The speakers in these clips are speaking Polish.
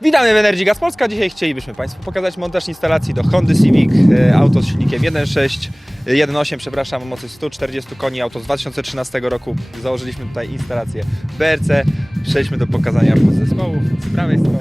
Witamy w Energy Gas Polska. Dzisiaj chcielibyśmy Państwu pokazać montaż instalacji do Hondy Civic, e, auto z silnikiem 1.6, e, 1.8, przepraszam, o mocy 140 koni, auto z 2013 roku. Założyliśmy tutaj instalację BRC. Przejdźmy do pokazania podzespołów. Z prawej strony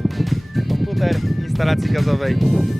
komputer instalacji gazowej,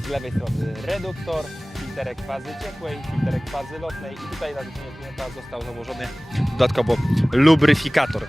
z lewej strony reduktor, filterek fazy ciepłej, filterek fazy lotnej i tutaj na życzenie klienta został założony dodatkowo lubryfikator.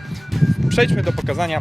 Przejdźmy do pokazania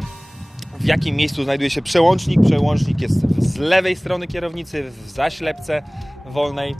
w jakim miejscu znajduje się przełącznik. Przełącznik jest z lewej strony kierownicy, w zaślepce wolnej,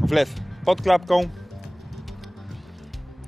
wlew pod klapką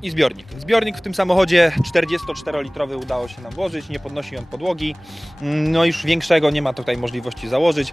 i zbiornik. Zbiornik w tym samochodzie 44-litrowy udało się nam włożyć, nie podnosi on podłogi. No już większego nie ma tutaj możliwości założyć,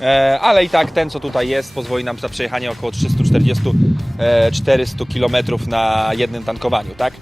e, ale i tak ten co tutaj jest pozwoli nam na przejechanie około 340-400 km na jednym tankowaniu, tak?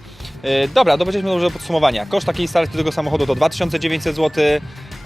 E, Dobra, przejdźmy do podsumowania. Koszt takiej instalacji tego samochodu to 2900 zł.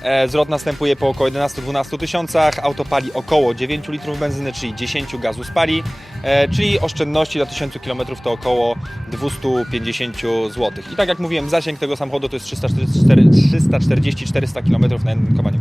E, Zwrot następuje po około 11-12 tysiącach. Auto pali około 9 litrów benzyny, czyli 10 gazu spali. E, Czyli oszczędności do 1000 km to około 250 zł. I tak jak mówiłem, zasięg tego samochodu to jest 340-400 km na jednym tankowaniu.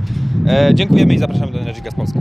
E, Dziękujemy i zapraszamy do Energy Gas Polska.